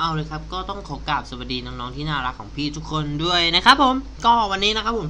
เอาเลยครับ ก็ต้องขอกราบสวัสดีน้องๆที่น่ารักของพี่ทุกคนด้วยนะครับผม ก็วันนี้นะครับผม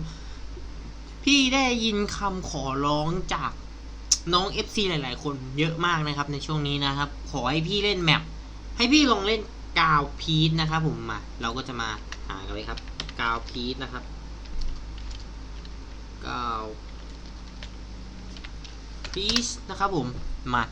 พี่ได้ยินคำขอร้องจากน้อง FC หลาย ๆ คนเยอะมากนะครับ ในช่วงนี้นะครับ ขอให้พี่เล่นแมปให้พี่ลองเล่นกาวพีทนะครับผมมา เราก็จะมาหากันเลยครับ กาวพีทนะครับ กาวพีชนะครับผมมา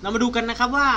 เรามาดูกันนะครับว่า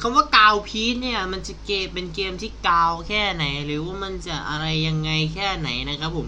คำว่ากาวพีชเนี่ยมันจะเกมเป็นเกมที่กาวแค่ไหน หรือว่ามันจะอะไรยังไงแค่ไหนนะครับผม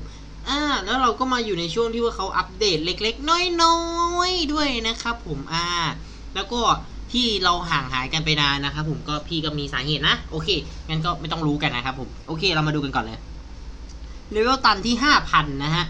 อ่าแล้วเราก็มาอยู่ในช่วงที่ว่าเขาอัปเดตเล็ก ๆ น้อยๆด้วยนะครับผมอ่าแล้วก็ที่เราห่างหายกันไปนานนะครับผมก็พี่ก็มีสาเหตุนะ โอเคงั้นก็ไม่ต้องรู้กันนะครับผมโอเคเรามาดูกันก่อนเลยเลเวลตันที่ 5,000 นะฮะ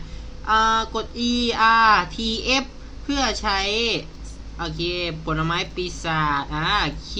อ่ากด E R T F เพื่อใช้ โอเค ผลไม้ปีศาจ อ่า Q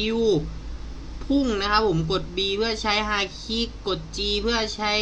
พุ่งนะครับผม กด B เพื่อใช้ฮาคิกด G เพื่อใช้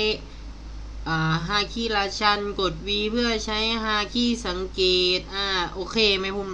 อ่า ฮาคิราชัน กด V เพื่อใช้ฮาคิสังเกต อ่า โอเคไหม่พูด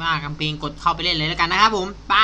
มากำเพลงกดเข้าไปเล่นเลยแล้วกันนะครับผม ไป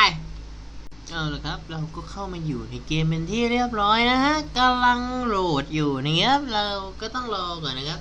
เอาละครับ เราก็เข้ามาอยู่ในเกมเป็นที่เรียบร้อยนะฮะกำลังโหลดอยู่นะครับ เราก็ต้องรอก่อนนะครับ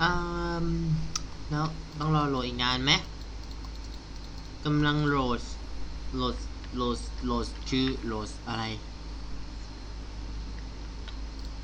อืม แล้วต้องรอโหลดอีกนานไหมกำลังโหลดโหลดโหลดโหลดชื่อโหลดอะไร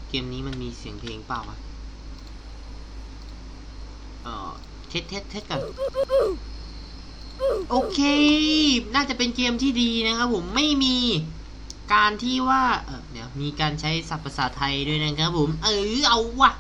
เกมนี้มันมีเสียงเพลงเปล่าวะเออเทสเทสเทสกันโอเค น่าจะเป็นเกมที่ดีนะครับผมไม่มีการที่ว่า เออเดี๋ยวมีการใช้ศัพท์ภาษาไทยด้วยนะครับผม เออเอาวะ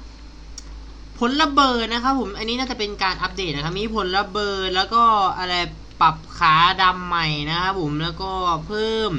ผลระเบิดนะครับผมอันนี้น่าจะเป็นการอัปเดตนะครับมีผลระเบิดแล้วก็อะไรปรับขาดำใหม่นะครับผมแล้วก็เพิ่ม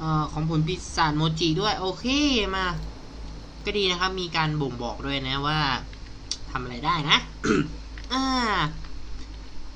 ออของผลปีศาจโมจิด้วยโอเคมา ก็ดีนะครับ มีการบ่งบอกด้วยนะว่าทำอะไรได้นะอ่า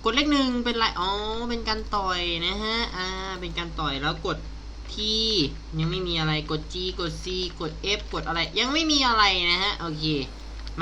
กดเลขหนึ่งเป็นไรอ๋อเป็นการต่อยนะฮะอ่าเป็นการต่อยแล้วกดที่ยังไม่มีอะไรกด G กด C กด F กดอะไร ยังไม่มีอะไรนะฮะโอเค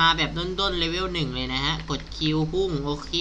มาแบบด้นๆเลเวลหนึ่งเลยนะฮะ กดคิวพุ่งโอเค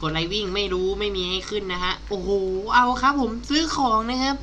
กดไรวิ่งไม่รู้ไม่มีให้ขึ้นนะฮะ โอ้โห เอาครับผมซื้อของนะครับ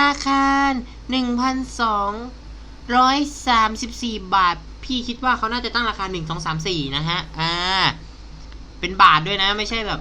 ราคา 1,234 บาท พี่คิดว่าเขาน่าจะตั้งราคา 1 2 3 4 นะฮะ อ่า เป็นบาทด้วยนะ ไม่ใช่แบบ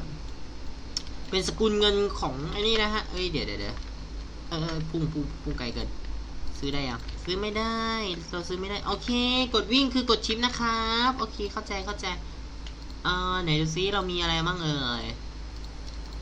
เป็นสกุลเงินของไอ้นี่นะฮะ เอ้ย เดี๋ยวเดี๋ยวเดี๋ยวเออพุ่งพุ่งพุ่งไกลเกิน ซื้อได้ยังซื้อไม่ได้เราซื้อไม่ได้โอเค กดวิ่งคือกดชิปนะครับโอเคเข้าใจเข้าใจเอ่อไหนดูซิเรามีอะไรบ้างเอ่ย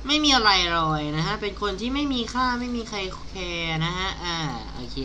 ไม่มีอะไรเลยนะฮะเป็นคนที่ไม่มีค่าไม่มีใครแคร์นะฮะอ่าโอเค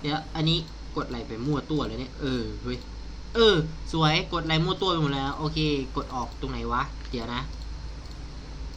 เดี๋ยวอันนี้กดอะไรไปมั่วตัวเลยเนี่ยเออเฮ้ยเออ สวยกดอะไรมั่วตัวไปหมดแล้วโอเค กดออกตรงไหนวะเดี๋ยวนะ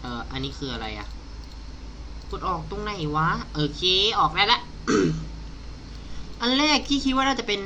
เอ่ออันนี้คืออะไรอะกดออกตรงไหนวะโอเคออกได้ละ อันแรกที่คิดว่าน่าจะเป็น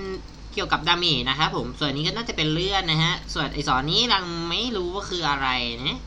เกี่ยวกับดาเมจนะครับผมส่วนนี้ก็น่าจะเป็นเลือดนะฮะ ส่วนไอสอนนี้เราไม่รู้ว่าคืออะไรนะ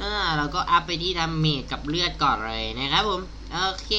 อ่าเราก็อัพไปที่ดาเมจกับเลือดก่อนเลยนะครับผมโอเค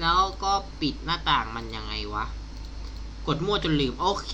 แล้วก็ปิดหน้าต่างมันยังไงวะกดมั่วจนลืมโอเค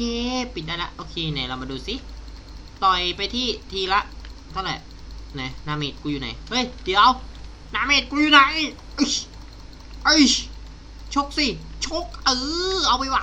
ปิดได้ละโอเคไหนเรามาดูซิต่อยไปที่ทีละเท่าไหร่ไหนดาเมจกูอยู่ไหนเฮ้ยเดี๋ยวดาเมจกูอยู่ไหนเอ้ยเอ้ยชกสิ ชกเออเอาไปวะ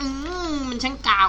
อืมมันช่างกาว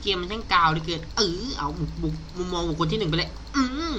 เกมมันช่างกาวเลยเกินเออเอาบุกมุมมองบุคคลที่หนึ่งไปเลยอืม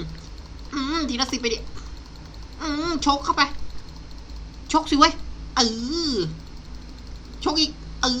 อืมทีละสิบไปดิอืมชกเข้าไป ชกสิเว้ยเออชกอีกเออ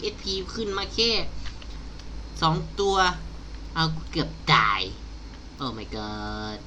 เอสพีขึ้นมาแค่สองตัว เอาเกือบตาย โอ้ my god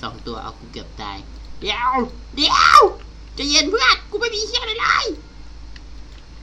สองตัวเอากูเกือบตาย เดี๋ยว เดี๋ยว จะเย็นเพื่อนกูไม่มีเฮียอะไรเลย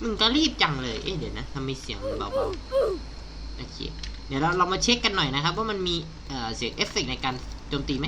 มึงก็รีบจังเลย เอ๊ะเดี๋ยวนะทำไมเสียงมันเบาๆโอเคเดี๋ยวเราเรามาเช็คกันหน่อยนะครับ ว่ามันมีเอ่อเสียงเอฟเฟกต์ในการโจมตีไหม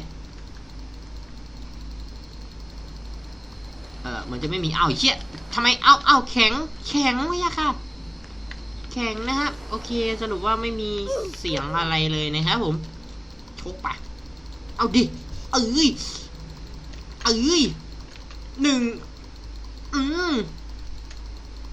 เออเหมือนจะไม่มีเอ้าเชี่ยทำไมเอาเอาแข็ง แข็งไม่อะค่ะ แข็งนะครับโอเคสรุปว่าไม่มีเสียงอะไรเลยนะครับผมชกไปเอาดิเอ้ยเอ้ย หนึ่งอืม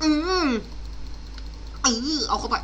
อืมเออเอาเข้าไป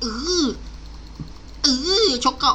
เออเออชกเกา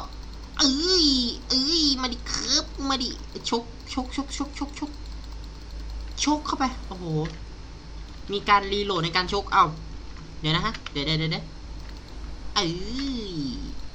เอ้ยเอ้ยมาดิครับมาดิชกชกชกชกชกชกชกเข้าไปโอ้โหมีการรีโหลดในการชกเอาเดี๋ยวนะฮะเดี๋ยวเดี๋ยวเดี๋ยวเด้ยเอ้ย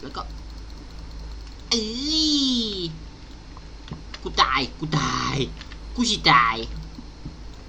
แล้วก็เอ้ยกูตายกูตายกูชิตาย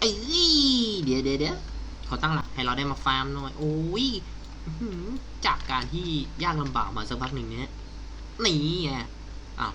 เอ้ยเดี๋ยวเดี๋ยวเดี๋ยวเขาตั้งหลักให้เราได้มาฟาร์มหน่อย โอ้ยจากการที่ยากลำบากมาสักพักหนึ่งเนี้ยนี่ไงอ้าว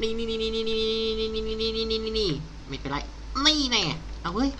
นี่นี่นี่นี่นี่นี่นี่นี่นี่นี่นี่นี่นี่ไม่เป็นไรนี่แน่เอาเว้ย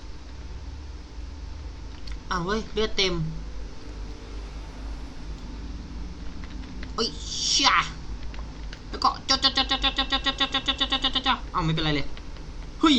เอาเว้ยเลือดเต็มเอ้ยช่าแล้วก็จ้าจ้าจ้าจ้าจ้าจ้าจ้าจ้าจ้าจ้าจ้าจ้าจ้าจ้าจ้าเอาไม่เป็นไรเลยเฮ้ย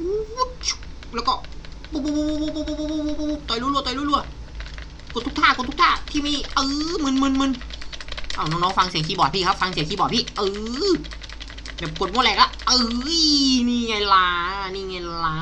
วุ้ช แล้วก็ปุ๊บปุ๊บปุ๊บปุ๊บปุ๊บปุ๊บปุ๊บปุ๊บปุ๊บต่อยรัวๆต่อยรัวๆกดทุกท่ากดทุกท่าที่มีเออมึนมึนมึนเอาน้องๆฟังเสียงคีย์บอร์ดพี่ครับฟังเสียงคีย์บอร์ดพี่เออแบบกดมั่วแหลกละเอ้ยนี่ไงล่ะนี่ไงล่ะ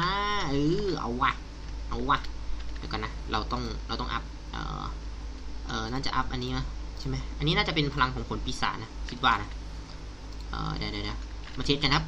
เออเอาวะเอาวะเดี๋ยวกันนะเราต้องเราต้องอัพเออเออน่าจะอัพอันนี้นะใช่ไหมอันนี้น่าจะเป็นพลังของผลปีศาจนะคิดว่านะเออเดี๋ยวเดี๋ยวเดี๋ยวมาเช็คกันครับ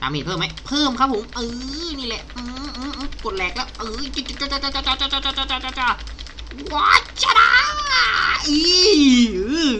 ดาเมจเพิ่มไหมเพิ่มครับผมเออนี่แหละอืมอืมอืมกดแหลกแล้วเออจ้าจ้าจ้าจ้าจ้าจ้าจ้าจ้าจ้าจ้าจ้าว้าจ้าอี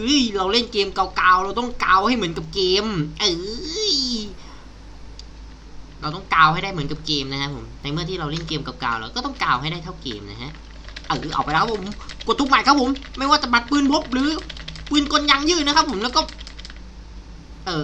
อเราเล่นเกมเก่าๆเราต้องเกาให้เหมือนกับเกมเออเราต้องเกาให้ได้เหมือนกับเกมนะครับผมในเมื่อที่เราเล่นเกมเก่าๆเราก็ต้องเกาให้ได้เท่าเกมนะฮะเออเอาไปแล้วผมกดทุกหมายครับผม ไม่ว่าจะบัตรปืนพกหรือปืนกลยางยืดนะครับผมแล้วก็ เออ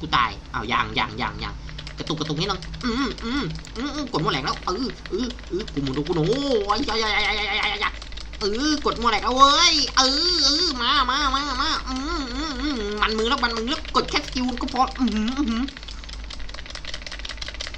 กูตายอ้าวยังยังยังยังกระตุกกระตุกนิดนึงอืมอืมอืมอืมกดมัวแหลกแล้วเออเออเออกูหมุนดูกูหนูโอ้ยยายยายยายยายยายยายเออกดมัวแหลกเอาเว้ยเออเออมามามามาอืมอืมอืมมันมือแล้วมันมือแล้วกดแค่สกิลก็พออืมอืม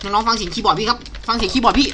น้องฟังเสียงคีย์บอร์ดพี่ครับฟังเสียงคีย์บอร์ดพี่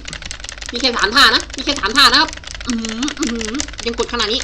นี่แค่ฐานท่านะนี่แค่ฐานท่านะครับอืมอืมยังกดขนาดนี้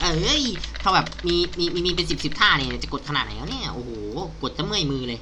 เอ้ย ถ้าแบบมีมีมีมีเป็นสิบสิบท่าเนี่ยจะกดขนาดไหนแล้วเนี่ยโอ้โหกดจะเมื่อยมือเลย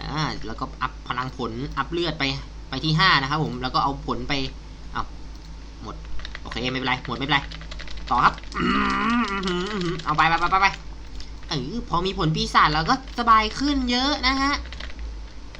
อ่าแล้วก็อัพพลังผลอัพเลือดไปไปที่ห้านะครับผมแล้วก็เอาผลไปเอาหมดโอเคไม่เป็นไรหมดไม่เป็นไรต่อครับเอาไปไปไปไปไปเออพอมีผลปีศาจเราก็สบายขึ้นเยอะนะฮะ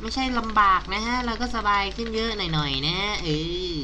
ไม่ใช่ลำบากนะฮะเราก็สบายขึ้นเยอะหน่อยๆนะเออ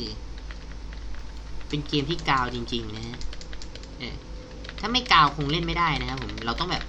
เป็นเกมที่กาวจริง ๆ นะฮะเออ ถ้าไม่กาวคงเล่นไม่ได้นะครับผมเราต้องแบบ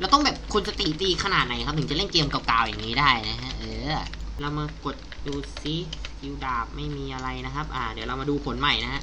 เราต้องแบบคนสติตีขนาดไหนครับ ถึงจะเล่นเกมก่าๆอย่างนี้ได้นะฮะเออ เรามากดดูซิคิวดาบไม่มีอะไรนะครับ อ่า เดี๋ยวเรามาดูผลใหม่นะฮะ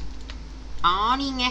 อ๋อนี่ไง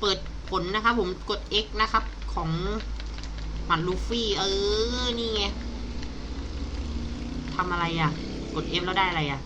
เปิดผลนะครับ ผมกด X นะครับ ของหมัดลูฟี่ เออ นี่ไงทำอะไรอะ กด F แล้วได้อะไรอะ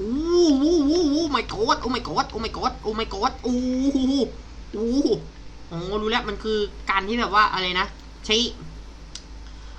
อู้วู้วู้วู้ my god โอ้ my god โอ้ my god โอ้ my god อู้หูอู้หูอ๋อรู้แล้วมันคือการที่แบบว่าอะไรนะ ใช้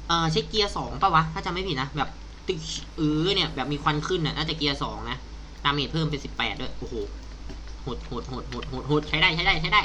เอ่อใช้เกียร์สองป่าวะ ถ้าจำไม่ผิดนะ แบบตึกเออเนี่ย แบบมีควันขึ้นน่ะน่าจะเกียร์สองนะดาเมจเพิ่มเป็นสิบแปดด้วยโอ้โหโหดโหดโหดโหดโหดหดใช้ได้ใช้ได้ใช้ได้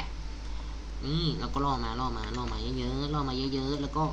นี่แล้วก็ล่อมาล่อมาล่อมาเยอะๆล่อมาเยอะๆแล้วก็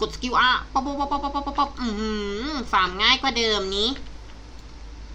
กดสกิลอะป๊อปป๊อปป๊อปป๊อปป๊อปป๊อปป๊อปอือหือฟาร์มง่ายกว่าเดิมนี้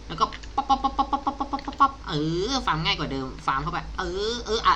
แล้วก็ ป๊อปป๊อปป๊อปป๊อปป๊อปป๊อปป๊อปป๊อปป๊อปเออฟาร์มง่ายกว่าเดิมฟาร์มเข้าไป เออเอออะ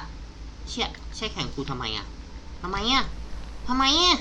เชี่ยใช่แข่งกูทำไมอะทำไมอะทำไมอะ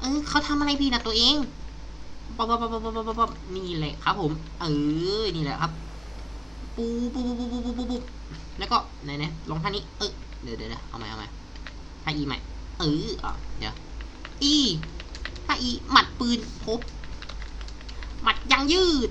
เออเขาทำอะไรพี่นะตัวเองป๊อปป๊อปป๊อปป๊อปป๊อปป๊อปป๊อปนี่แหละครับ ผม เออนี่แหละครับ ปูปูปูปูปูปูปูปูแล้วก็ไหนไหนลองท่านี้เออเดี๋ยวเดี๋ยวเอาใหมเอาใหมท่าอีใหม่เอออะเดี๋ยวอีท่าอีหมัดปืนพบหมัดยังยืด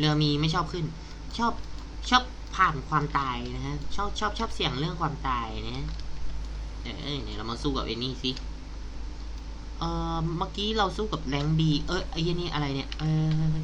เรือมีไม่ชอบขึ้น ชอบชอบผ่านความตายนะฮะ ชอบชอบชอบเสี่ยงเรื่องความตายนะฮะเออเนี่ยวเรามาสู้กับไอ้นี่สิเออเมื่อกี้เราสู้กับแรงบีเออไอ้ยี่นี่อะไรเนี่ย เออ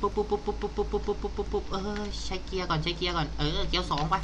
ปุ๊บปุ๊บปุ๊บปุ๊บปุ๊บปุ๊บปุ๊บปุ๊บปุ๊บปุ๊บปุ๊บเออใช้เกียร์ก่อนใช้เกียร์ก่อน เออ เกียร์สองไป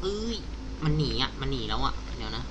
เอ้ย มันหนีอะ มันหนีแล้วอะ เดี๋ยวนะ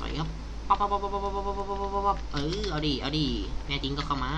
ต่อยครับปั๊บปั๊บปั๊บปั๊บปั๊บปั๊บปั๊บปั๊บปั๊บปั๊บเออ เอาดิ เอาดิแน่จริงก็เข้ามา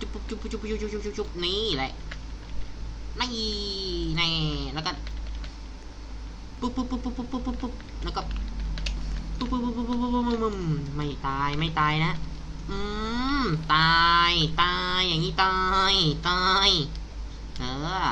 จุ๊บจุ๊บจุ๊บจุ๊บจุ๊บจุ๊บจุ๊บจุ๊บนี่แหละนี่แน่แล้วก็ปุ๊บปุ๊บปุ๊บปุ๊บปุ๊บปุ๊บปุ๊บแล้วก็ปุ๊บปุ๊บปุ๊บปุ๊บปุ๊บปุ๊บปุ๊บไม่ตายไม่ตายนะอืมตายตายอย่างนี้ตายตายเออ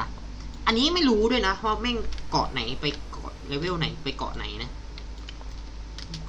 อันนี้ไม่รู้ด้วยนะว่าแม่งเกาะไหนไปเกาะเลเวลไหนไปเกาะไหนนะ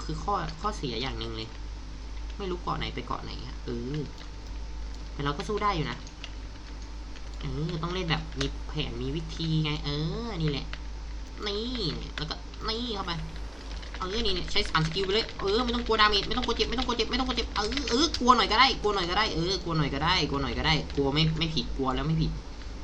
คือข้อข้อเสียอย่างหนึ่งเลย ไม่รู้เกาะไหนไปเกาะไหนอะเออ แต่เราก็สู้ได้อยู่นะเออต้องเล่นแบบมีแผนมีวิธีไง เออ นี่แหละ นี่แล้วก็นี่เข้าไปเออนี่เนี่ยใช้สามสกิลไปเลย เออไม่ต้องกลัวดาเมจไม่ต้องกลัวเจ็บไม่ต้องกลัวเจ็บไม่ต้องกลัวเจ็บ เออเออกลัวหน่อยก็ได้ กลัวหน่อยก็ได้ เออกลัวหน่อยก็ได้ กลัวหน่อยก็ได้ กลัวไม่ไม่ผิด กลัวแล้วไม่ผิด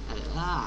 เออ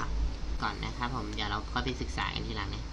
ก่อนนะครับผมเดี๋ยวเราก็ไปศึกษากันทีหลังนะ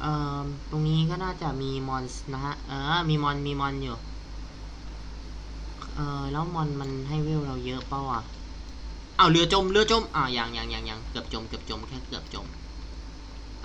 เอ่อตรงนี้ก็น่าจะมีมอนส์นะฮะ เออ มีมอน มีมอนอยู่ เออแล้วมอนมันให้เวลเราเยอะเปล่าวะอ้าวเรือจมเรือจมอ้าวยังยังยังยังเกือบจมเกือบจมแค่เกือบจม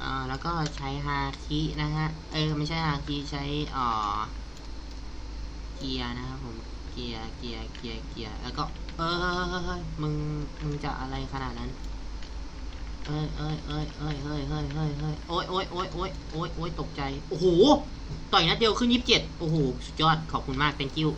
อ่าแล้วก็ใช้ฮาคินะฮะเออไม่ใช่ฮาคิใช้อ่อเกียร์นะครับผมเกียร์เกียร์เกียร์เกียร์แล้วก็เออเฮ้ยเฮ้ยเฮ้ยมึงมึงจะอะไรขนาดนั้นเอ้ยเอ้ยเอ้ยเอ้ยเฮ้ยเฮ้ยเฮ้ยเฮ้ยโอ้ยโอ้ยโอ้ยโอ้ยโอ้ยโอ้ยตกใจ โอ้โห ต่อยนัดเดียวขึ้นยี่สิบเจ็ดโอ้โห สุดยอด ขอบคุณมาก thank you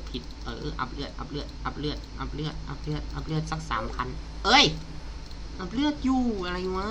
ดผิด เออ อัพเลือด อัพเลือด อัพเลือด อัพเลือด อัพเลือด อัพเลือดสักสามพัน เอ้ย อัพเลือดอยู่อะไรวะ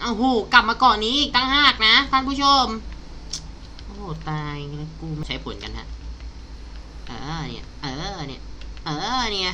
โอ้โห กลับมาเกาะนี้อีกตั้งหากนะ ท่านผู้ชม โอ้ตายแล้วกูไม่ใช้ผลกันฮะ เออเนี่ย เออเนี่ย เออเนี่ย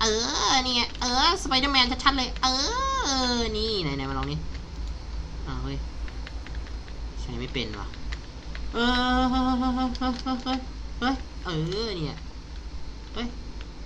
เออเนี่ย เออ สไปเดอร์แมนชัดๆเลย เออ นี่ไหนไหนมาลองนี่อ้าวเฮ้ย ใช้ไม่เป็นวะเออ เฮ้ย เออเนี่ย เฮ้ย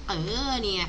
เออเนี่ย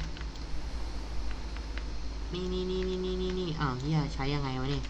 นี่นี่นี่นี่นี่นี่นี่อ้าวเฮียใช้ยังไงวะเนี่ย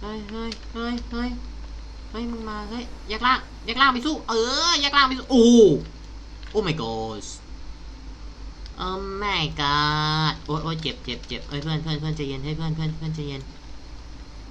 เฮ้ยเฮ้ยเฮ้ยเฮ้ยเฮ้ยมึงมา เฮ้ยแยกล่างแยกล่างไปสู้ เออแยกล่างไปสู้ โอ้ โอ้ my god โอ้ my god โอ้ยโอ้ยเจ็บเจ็บเจ็บเอ้ยเพื่อนเพื่อนเพื่อนใจเย็นให้ยเพื่อนเพื่อนเพื่อนใจเย็น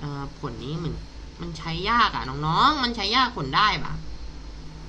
อ่อผลนี้มัน มันใช้ยากอะน้องๆ มันใช้ยากผลได้ปะ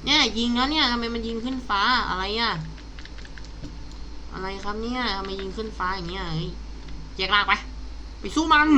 เนี่ยยิงแล้วเนี่ยทำไมมันยิงขึ้นฟ้าอะไรอะ อะไรครับเนี่ยทำไมยิงขึ้นฟ้าอย่างเงี้ยเฮ้ยแยกลากไป ไปสู้มัน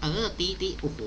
เออตีตีโอ้โห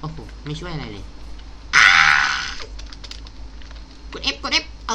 โอ้โห ไม่ช่วยอะไรเลย กด F กด F เอ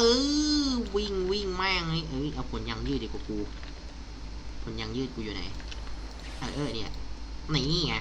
อ วิ่งวิ่งแม่งเลยเอ้ยเอาผลยางยืดดีกว่ากูผลยางยืดกูอยู่ไหน เออเนี่ย นี่ไง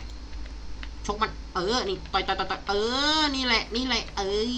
ชกมัน เออ นี่ต่อยต่อยต่อยต่อเออ นี่แหละ นี่แหละ เอ้ย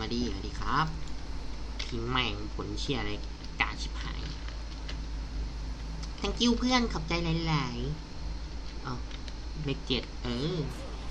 มาดีมาดีครับทิ้งแม่งผลเชียอะไรกาชิบหาย thank you เพื่อน ขอบใจหลายๆเอาเลขเจ็ด เออ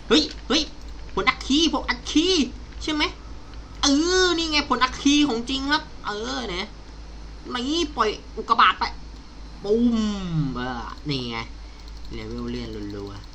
เฮ้ย เฮ้ย ผลอัคคีผลอัคคีใช่ไหม เออ นี่ไงผลอัคคีของจริงครับ เออเนี่ยนี่ปล่อยอุกกาบาตไป ปุ้มเออนี่ไงเลเวลเลื่อนรัวๆ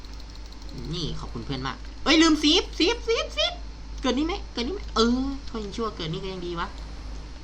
นี่ขอบคุณเพื่อนมาก เอ้ยลืมซีฟซีฟซีฟซีฟเกิดนี่ไหมเกิดนี่ไหมเออเขายังชั่วเกิดนี่ก็ยังดีวะ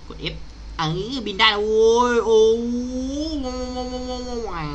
กด F เออบินได้แล้วโอ้ยโอ้ว้า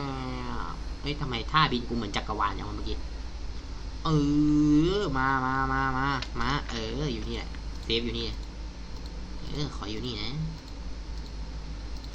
วเฮ้ยทำไมท่าบินกูเหมือนจักรวาลอย่างเมื่อกี้ เออ มามามามามา เออ อยู่นี่แหละเซฟอยู่นี่ เออ ขออยู่นี่นะ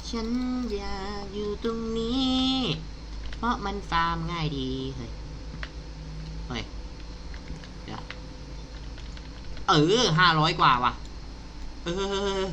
ฉันอยากอยู่ตรงนี้ เพราะมันฟาร์มง่ายดี เฮ้ย เฮ้ยเดี๋ยวเออห้าร้อยกว่าว่ะ เออ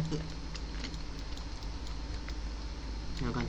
เดี๋ยวก่อน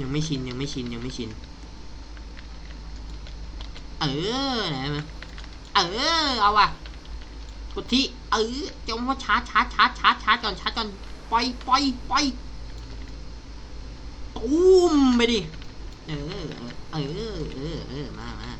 ยังไม่ชินยังไม่ชินยังไม่ชิน เออไหนมาเออเอาว่ะกดที่เออจงว่าชาร์จชาร์จชาร์จชาร์จชาร์จก่อนชาร์จก่อนปล่อยปล่อยปล่อยตุ้มไปดิเออเออเออเออมามา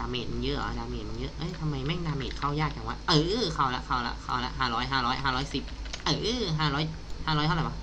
ดาเมจมันเยอะเหรอดาเมจมันเยอะเอ้ยทำไมแม่งดาเมจเข้ายากจังวะเออเข้าละเข้าละเข้าละห้าร้อยห้าร้อยห้าร้อยสิบเออห้าร้อยห้าร้อยเท่าไหร่วะ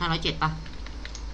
ห้าร้อยเจ็ดปะ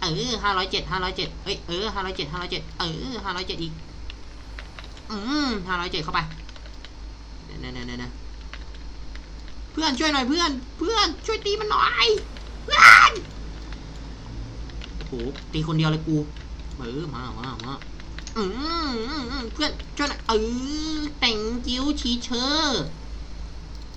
เออห้าร้อยเจ็ดห้าร้อยเจ็ดเอ้ยเออห้าร้อยเจ็ดห้าร้อยเจ็ดเออห้าร้อยเจ็ดอีกอืมห้าร้อยเจ็ดเข้าไปเดี๋ยวเดี๋ยวเดี๋ยวเพื่อนช่วยหน่อยเพื่อน เพื่อนช่วยตีมันหน่อยเพื่อนโอ้โหตีคนเดียวเลยกูเออมามามา อืมเพื่อนช่วยหน่อยเออแต่งกิ้วชีเชอร์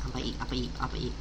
ทำไปอีกเอาไปอีกเอาไปอีก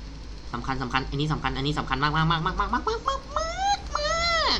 สำคัญสำคัญอันนี้สำคัญอันนี้สำคัญมากมากมากมากมากมากมากมากมากมาก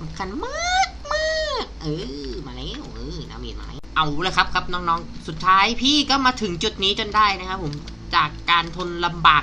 สำคัญมากมากเออมาแล้วเออน้ำเมียนมาเอาเลยครับครับน้องๆ สุดท้ายพี่ก็มาถึงจุดนี้จนได้นะครับผมจากการทนลำบาก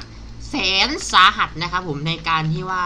แสนสาหัสนะครับผมในการที่ว่า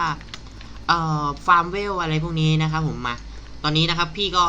เอ่อฟาร์มเวลอะไรพวกนี้นะครับผมมา ตอนนี้นะครับพี่ก็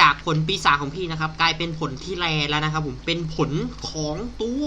จากผลปีศาจของพี่นะครับ กลายเป็นผลที่แรแล้วนะครับ ผมเป็นผลของตัว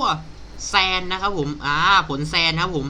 แซนนะครับ ผมอ่าผลแซนครับผม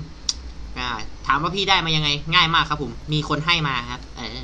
อ่าถามว่าพี่ได้มายังไง ง่ายมากครับ ผมมีคนให้มาครับ เออ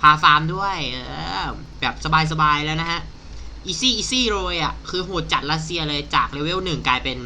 พาฟาร์มด้วยเออแบบสบายๆแล้วนะฮะอีซี่อีซี่เลยอะคือโหดจัดรัสเซียเลยจากเลเวลหนึ่งกลายเป็น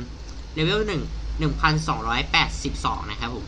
เลเวลหนึ่งหนึ่งพันสองร้อยแปดสิบสองนะครับผม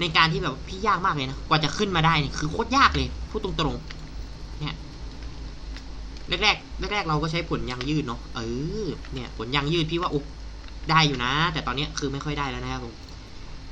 ในการที่แบบพี่ยากมากเลยนะ กว่าจะขึ้นมาได้นี่คือโคตรยากเลย พูดตรงๆ เนี่ย แรกๆแรกๆเราก็ใช้ผลยางยืดเนาะเออเนี่ยผลยางยืดพี่ว่าโอ้ได้อยู่นะ แต่ตอนนี้คือไม่ค่อยได้แล้วนะครับผม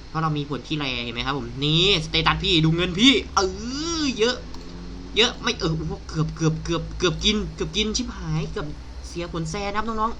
เพราะเรามีผลที่แรเห็นไหมครับผมนี่สเตตัสพี่ดูเงินพี่เออเยอะ เยอะไม่เออเกือบเกือบเกือบเกือบกินเกือบกินชิบหายเกือบเสียผลแซนะครับน้อง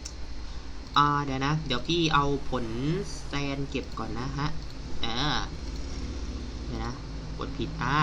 ๆอ่าเดี๋ยวนะ เดี๋ยวพี่เอาผลแซนเก็บก่อนนะฮะเออเดี๋ยวนะกดผิดอ่า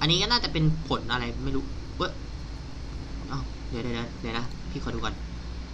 อันนี้ก็น่าจะเป็นผลอะไรไม่รู้เว้ย เดี๋ยวเดี๋ยวเดี๋ยวนะพี่ขอดูก่อน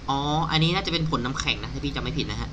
อ๋อ อันนี้น่าจะเป็นผลน้ำแข็งนะถ้าพี่จำไม่ผิดนะฮะ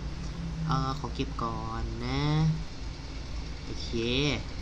เออขอเก็บก่อนนะ โอเค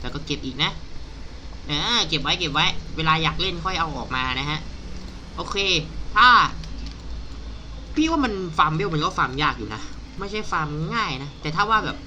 แล้วก็เก็บอีกนะเออเก็บไว้เก็บไว้ เวลาอยากเล่นค่อยเอาออกมานะฮะ โอเค ถ้า พี่ว่ามันฟาร์มเบลมันก็ฟาร์มยากอยู่นะ ไม่ใช่ฟาร์มง่ายนะ แต่ถ้าว่าแบบ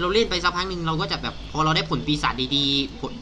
เราเล่นไปสักพักหนึ่งเราก็จะแบบพอเราได้ผลปีศาจดีๆผล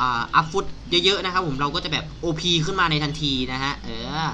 อ่าอัพฟุตเยอะๆนะครับผมเราก็จะแบบ OP ขึ้นมาในทันทีนะฮะ เออ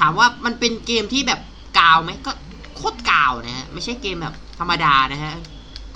ถามว่ามันเป็นเกมที่แบบกาวไหมก็โคตรกาวนะฮะ ไม่ใช่เกมแบบธรรมดานะฮะ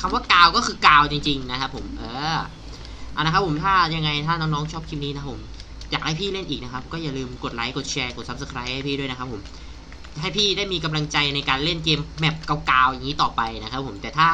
คำว่ากาวก็คือกาวจริง ๆ นะครับผม เออเอานะครับผมถ้ายังไงถ้าน้องๆชอบคลิปนี้นะผมอยากให้พี่เล่นอีกนะครับ ก็อย่าลืมกดไลค์กดแชร์กด Subscribe ให้พี่ด้วยนะครับผมให้พี่ได้มีกำลังใจในการเล่นเกมแมปเก่าๆอย่างนี้ต่อไปนะครับผมแต่ถ้า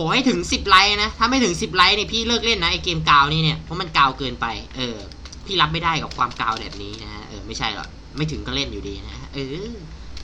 ขอให้ถึง 10 ไลค์นะ ถ้าไม่ถึง 10 ไลค์เนี่ยพี่เลิกเล่นนะไอเกมกาวนี่เนี่ย เพราะมันกาวเกินไป เออ พี่รับไม่ได้กับความกาวแบบนี้นะ เออ ไม่ใช่หรอก ไม่ถึงก็เล่นอยู่ดีนะ เออ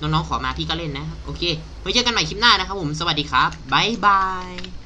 น้องๆ ขอมาพี่ก็เล่นนะ โอเค ไว้เจอกันใหม่คลิปหน้านะครับผม สวัสดีครับ บ๊ายบาย